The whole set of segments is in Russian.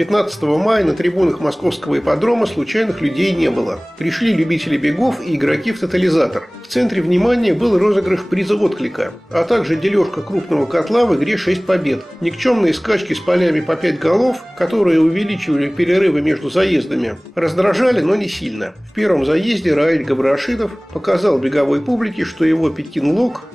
15 мая на трибунах московского ипподрома случайных людей не было. Пришли любители бегов и игроки в тотализатор. Центре внимания был розыгрыш приза отклика, а также дележка крупного котла в игре 6 побед. Никчемные скачки с полями по 5 голов, которые увеличивали перерывы между заездами, раздражали, но не сильно. В первом заезде Раиль Габрашидов показал беговой публике, что его Пекин Лог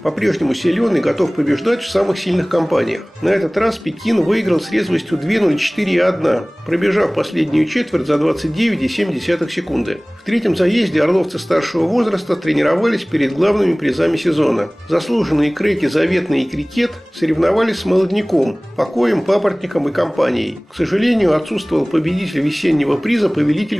по-прежнему силен и готов побеждать в самых сильных компаниях. На этот раз Пекин выиграл с резвостью 2.04,1, пробежав последнюю четверть за 29,7 секунды. В третьем заезде орловцы старшего возраста тренировались перед главными призами сезона. Заслуженные креки «Заветный» и «Крикет» соревновались с «Молодняком», «Покоем», «Папоротником» и компанией. К сожалению, отсутствовал победитель весеннего приза «Повелитель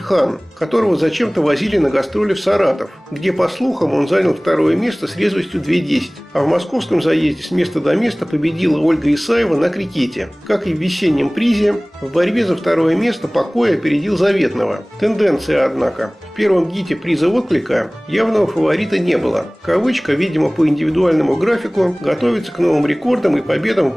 Хан», которого зачем-то возили на гастроли в Саратов, где, по слухам, он занял второе место с резвостью 2.10. А в московском заезде с места до места победила Ольга Исаева на крикете. Как и в весеннем призе, в борьбе за второе место покоя опередил Заветного. Тенденция, однако. В первом гите приза отклика явного фаворита не было. Кавычка, видимо, по индивидуальному графику, готовится к новым рекордам и победам в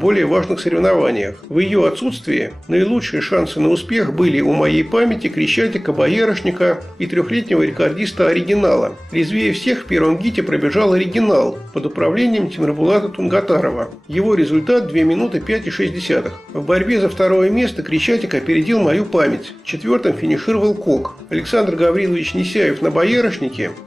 более важных соревнованиях. В ее отсутствии наилучшие шансы на успех были у моей памяти Крещатика, Боярышника и трехлетнего рекордиста Оригинала. Резвее всех в первом гите пробежал Оригинал под управлением Тимрабулата Тунгатарова. Его результат 2 минуты 5,6. В борьбе за второе место Крещатик опередил мою память. Четвертым финишировал Кок. Александр Гаврилович Несяев на Боярышнике в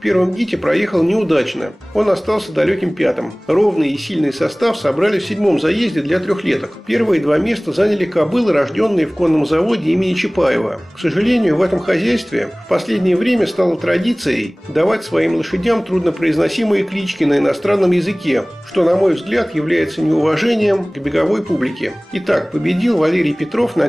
первом гите проехал неудачно. Он остался далеким пятым. Ровный и сильный состав собрали в седьмом заезде для трехлеток. Первые два места заняли кобылы, рожденные в конном заводе имени Чапаева. К сожалению, в этом хозяйстве в последнее время стало традицией давать своим лошадям труднопроизносимые клички на иностранном языке, что, на мой взгляд, является неуважением к беговой публике. Итак, победил Валерий Петров на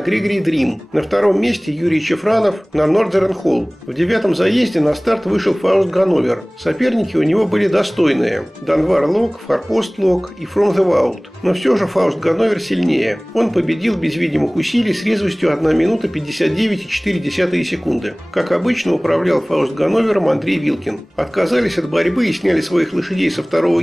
Грегори Дрим. На втором месте Юрий Чефранов на Нордерн Холл. В девятом заезде на старт вышел Фауст Ганновер. Соперники у него были достойные. Данвар Лок, Фарпост Лок и From the Wild. Но все же Фауст Ганновер сильнее. Он победил без видимых усилий с резвостью 1 минута 59,4 секунды. Как обычно управлял Фауст Ганновером Андрей Вилкин. Отказались от борьбы и сняли своих лошадей со второго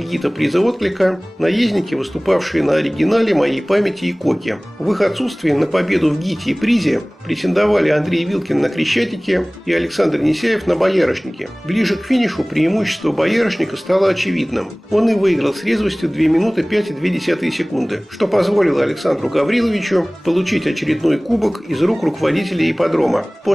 гита приза отклика наездники, выступавшие на оригинале моей памяти и коке. В их отсутствии на победу в гите и призе претендовали Андрей Вилкин на Крещатике и Александр Несяев на Боярышнике. Ближе к финишу преимущество Боярышника стало очевидным. Он и выиграл с резвостью 2 минуты 5,2 секунды, что позволило Александру Гавриловичу получить очередной кубок из рук руководителя ипподрома. По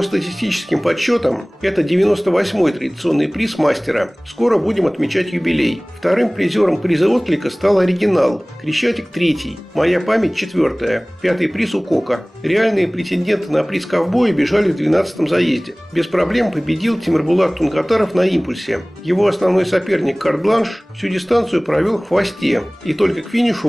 статистическим подсчетам, это 98-й традиционный приз мастера. Скоро будем отмечать юбилей. Вторым призером приза отклика стал оригинал. Крещатик третий. Моя память четвертая. Пятый приз у Кока. Реальные претенденты на приз ковбоя бежали в 12-м заезде. Без проблем победил Тимирбулат Тунгатаров на импульсе. Его основной соперник Кардланш всю дистанцию провел в хвосте и только к финишу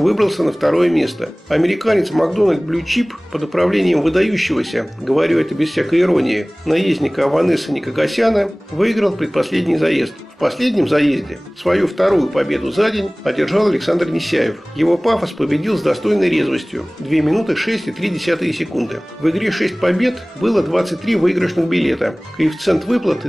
выбрался на второе место. Американец Макдональд Блючип под управлением выдающегося, говорю это без всякой иронии, наездника Аванеса Никогасяна выиграл предпоследний заезд. В последнем заезде свою вторую победу за день одержал Александр Несяев. Его пафос победил с достойной резвостью – 2 минуты 6,3 секунды. В игре 6 побед было 23 выигрышных билета. Коэффициент выплаты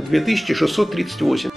2638.